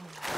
Mm-hmm.